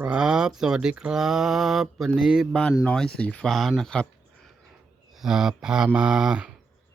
ครับ สวัสดีครับ วันนี้บ้านน้อยสีฟ้านะครับพามา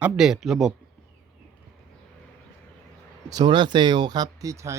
อัปเดตระบบโซลาเซลล์ครับที่ใช้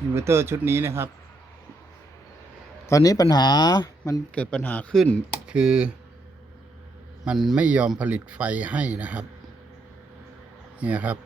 อินเวอร์เตอร์ชุดนี้นะครับ ตอนนี้ปัญหามันเกิดปัญหาขึ้นคือ มันไม่ยอมผลิตไฟให้นะครับ เนี่ยครับ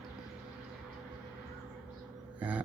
นะฮะ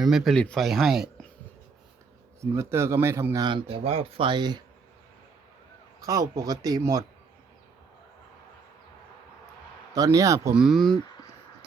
มันไม่ผลิตไฟให้อินเวอร์เตอร์ก็ไม่ทำงาน แต่ว่าไฟเข้าปกติหมด ตอนนี้ผม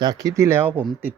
จากคลิปที่แล้วผมติด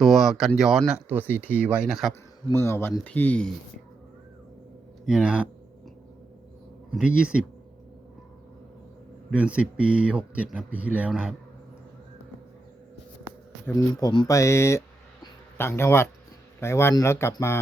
ตัวกันย้อนนะตัว CT ไว้นะครับ เมื่อวันที่ นี่นะฮะวันที่ยี่สิบเดือนสิบปีหกเจ็ดนะปีที่แล้วนะครับจนผมไป ต่างจังหวัดหลายวันแล้วกลับมา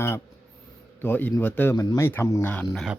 ตัวอินเวอร์เตอร์มันไม่ทำงานนะครับ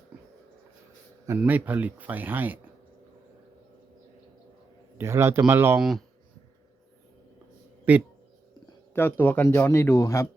มันไม่ผลิตไฟให้ เดี๋ยวเราจะมาลอง ปิดเจ้าตัวกันย้อนให้ดูครับ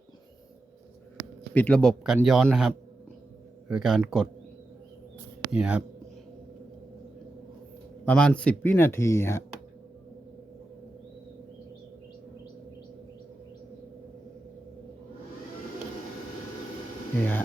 ปิดระบบกันย้อนนะครับ โดยการกด นี่ครับ ประมาณสิบวินาทีฮะ นี่ฮะ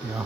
เดี๋ยว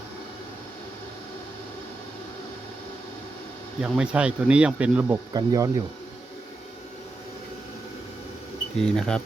ยังไม่ใช่ตัวนี้ยังเป็นระบบกันย้อนอยู่ ดีนะครับ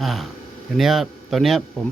อ่าตัวเนี้ยตัวเนี้ยผม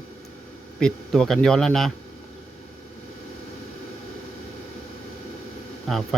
ปิดตัวกันย้อนแล้วนะ อ่า ไฟ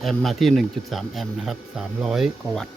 แอมมาที่หนึ่งจุดสามแอมป์นะครับสามร้อยกว่าวัตต์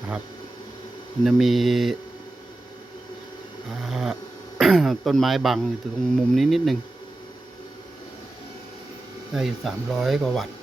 นะครับมันจะมีต้นไม้บังอยู่ตรงมุมนี้นิดนึง ได้สามร้อยกว่าวัตต์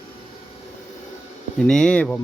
ทีนี้ผม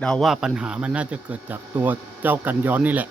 เดาว่าปัญหามันน่าจะเกิดจากตัวเจ้ากันย้อนนี่แหละ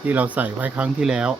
ที่เราใส่ไว้ครั้งที่แล้ว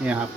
เนี่ยครับ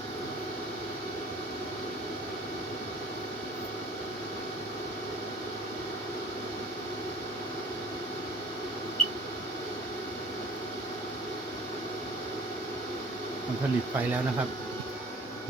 มันผลิตไฟแล้วนะครับ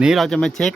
นี้เราจะมาเช็ค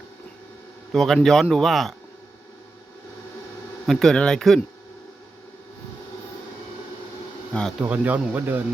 ตัวกันย้อนดูว่า มันเกิดอะไรขึ้น อ่า ตัวกันย้อนผมก็เดิน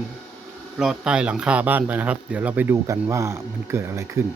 ลอดใต้หลังคาบ้านไปนะครับ เดี๋ยวเราไปดูกันว่ามันเกิดอะไรขึ้น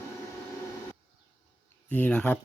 นี่นะครับ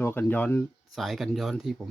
ตัวกันย้อนสายกันย้อนที่ผม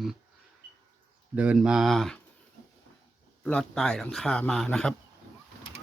เดินมาลอดใต้หลังคามานะครับ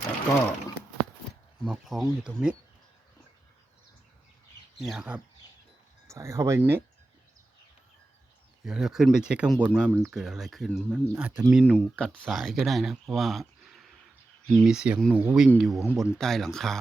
แล้วก็มาคล้องอยู่ตรงนี้ เนี่ยครับสายเข้าไปอย่างนี้ เดี๋ยวจะขึ้นไปเช็คข้างบนว่ามันเกิดอะไรขึ้น มันอาจจะมีหนูกัดสายก็ได้นะ เพราะว่ามันมีเสียงหนูวิ่งอยู่ข้างบนใต้หลังคา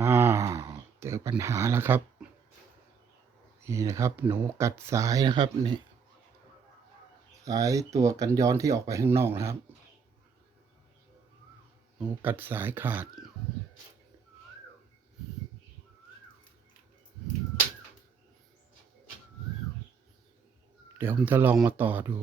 อ้าวเจอปัญหาแล้วครับ นี่นะครับ หนูกัดสายนะครับนี่สายตัวกันย้อนที่ออกไปข้างนอกนะครับ หนูกัดสายขาด เดี๋ยวผมจะลองมาต่อดู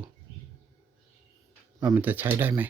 ว่ามันจะใช้ได้ไหม